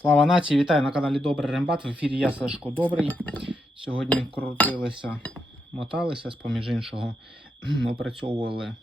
Слава нації! Вітаю на каналі Добрий Рембат. В ефірі я Сашко Добрий. Сьогодні крутилися, моталися, з поміж іншого, опрацьовували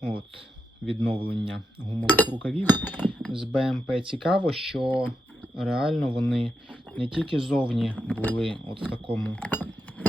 от, відновлення гумових рукавів з БМП. Цікаво, що реально вони не тільки зовні були от в такому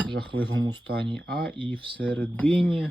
жахливому стані, а і всередині.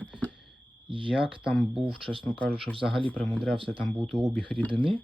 Як там був, чесно кажучи, взагалі примудрявся там бути обіг рідини.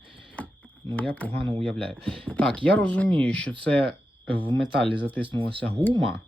Ну, я погано уявляю. Так, я розумію, що це в металі затиснулася гума,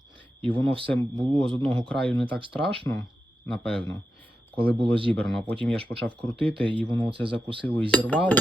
і воно все було з одного краю не так страшно, напевно, коли було зібрано. Потім я ж почав крутити, і воно це закусило і зірвало.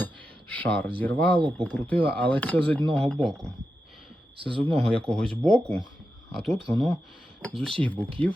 Шар зірвало, покрутило, але це з одного боку. Це з одного якогось боку, а тут воно з усіх боків.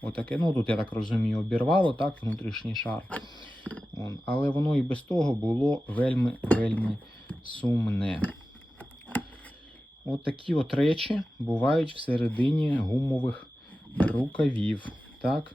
Отаке, ну тут, я так розумію, обірвало так, внутрішній шар. Вон. Але воно і без того було вельми-вельми сумне. От такі от речі бувають всередині гумових рукавів. Так?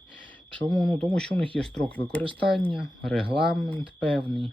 Чому? Ну, тому що у них є строк використання, регламент певний.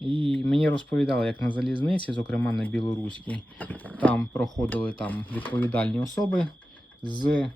І мені розповідали, як на залізниці, зокрема на білоруській, там проходили там відповідальні особи з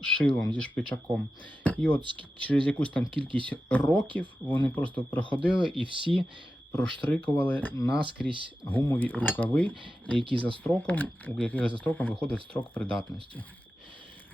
шилом, зі шпичаком. І от через якусь там кількість років вони просто проходили і всі проштрикували наскрізь гумові рукави, які за строком, у яких за строком виходить строк придатності.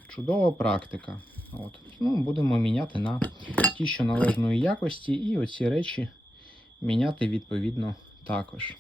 Чудова практика. От. Ну, будемо міняти на ті, що належної якості, і оці речі міняти відповідно також.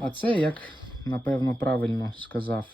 А це, як напевно правильно сказав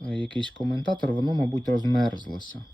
якийсь коментатор, воно, мабуть, розмерзлося.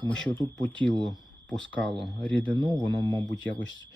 Тому що тут по тілу пускало рідину, воно, мабуть, якось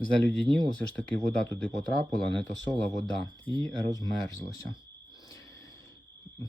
залюдяніло, все ж таки вода туди потрапила, не то сола вода, і розмерзлося.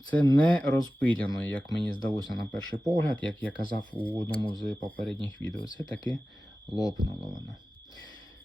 Це не розпиляно, як мені здалося на перший погляд, як я казав у одному з попередніх відео. Це таки лопнуло воно.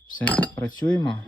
Все, працюємо.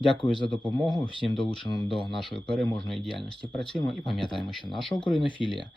Дякую за допомогу всім долученим до нашої переможної діяльності. Працюємо і пам'ятаємо, що наша українофілія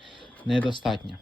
недостатня.